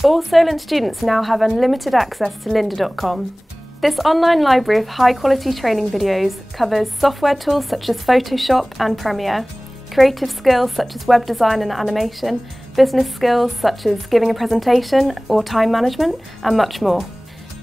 Solent students now have unlimited access to lynda.com. This online library of high quality training videos covers software tools such as Photoshop and Premiere, creative skills such as web design and animation, business skills such as giving a presentation or time management, and much more.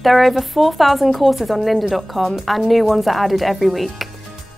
There are over 4,000 courses on lynda.com and new ones are added every week.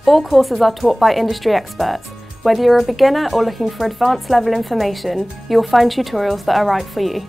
All courses are taught by industry experts. Whether you're a beginner or looking for advanced level information, you'll find tutorials that are right for you.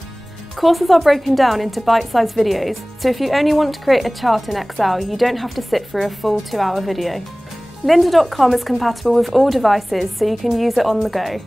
Courses are broken down into bite-sized videos, so if you only want to create a chart in Excel, you don't have to sit through a full two-hour video. Lynda.com is compatible with all devices, so you can use it on the go.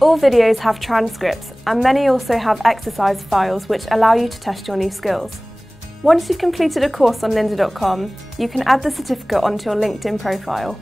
All videos have transcripts, and many also have exercise files which allow you to test your new skills. Once you've completed a course on lynda.com, you can add the certificate onto your LinkedIn profile.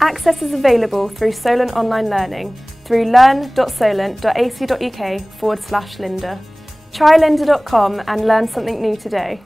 Access is available through Solent Online Learning through learn.solent.ac.uk forward slash lynda. Try lynda.com and learn something new today.